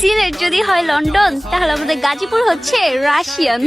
সিলেট যদি হয় লন্ডন তাহলে আমাদের গাজীপুর হচ্ছে রাশিয়ান।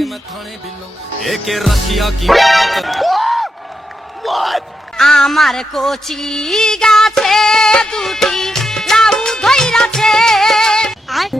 আমার কচি গাছে দুটি লাউ ধইরাছে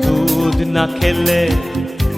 দুধ না খেলে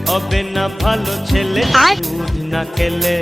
হবে না ভালো ছেলে। দুধ না খেলে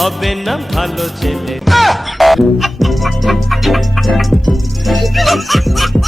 হবে না ভালো ছেলে।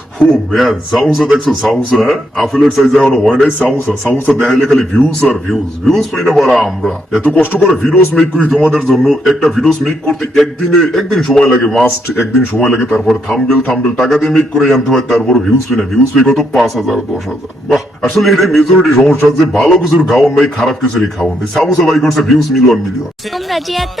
ও ম্যান সামোসা দেখছ? সামোসা হ্যাঁ? আপেলের সাইজ এখনও হয় নাই সামোসা সামোসা দেখাইলে খালি ভিউজ আর ভিউজ ভিউজ পাই না পারা আমরা। এত কষ্ট করে ভিডিওস মেক করি তোমাদের জন্য। একটা ভিডিওস মেক করতে একদিনে একদিন সময় লাগে মাস্ট একদিন সময় লাগে, তারপরে থামবেল থামবেল টাকা দিয়ে মেক করে আনতে হয়, তারপর ভিউজ পাই না। ভিউজ পাই কত? পাঁচ হাজার, দশ হাজার। বাহ! আসলে এটাই মেজরিটি সমস্যা যে ভালো কিছুর খাওয়ান নাই, খারাপ কিছুরই খাওয়ান এই সামোসা বাই করছে ভিউজ মিলিয়ন মিলিয়ন তোমরা যে এত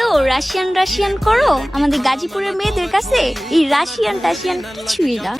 রাশিয়ান রাশিয়ান করো, আমাদের গাজীপুরের মেয়েদের কাছে এই রাশিয়ান টাশিয়ান কিছুই না।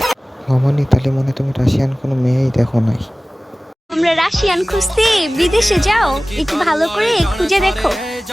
মামনি তাহলে মনে তুমি রাশিয়ান কোনো মেয়েই দেখো নাই। তোমরা রাশিয়ান খুঁজতে বিদেশে যাও একটু ভালো করে খুঁজে দেখো।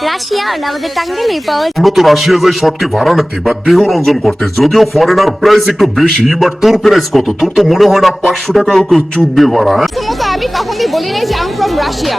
রাশিয়ান আমাদের টাঙ্গাইলে পাওয়া যায়। আমরা তো রাশিয়া যাই শর্টকে ভাড়া নিতে বা দেহ রঞ্জন করতে যদিও ফরেনার প্রাইস একটু বেশি বাট তোর প্রাইস কত? তোর তো মনে হয় না পাঁচশো টাকাও কেউ চুদবে ভাড়া হ্যাঁ? প্রথমত আমি কখনোই বলি নাই যে আম ফ্রম রাশিয়া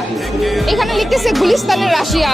এখানে লিখতেছে গুলিস্তানের রাশিয়া।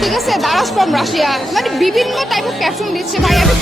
ঠিক আছে দারাস ফ্রম রাশিয়া মানে বিভিন্ন টাইপ অফ ক্যাপশন দিচ্ছে ভাই। আমি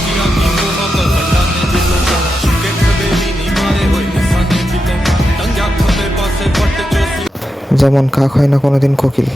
যেমন কাক হয় না কোনোদিন কোকিল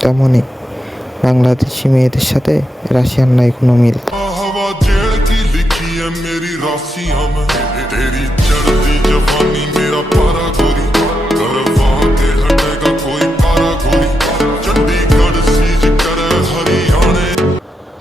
তেমনই বাংলাদেশি মেয়েদের সাথে রাশিয়ান নাই কোনো মিল।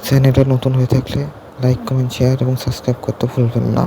চ্যানেলটা নতুন হয়ে থাকলে লাইক কমেন্ট শেয়ার এবং সাবস্ক্রাইব করতে ভুলবেন না।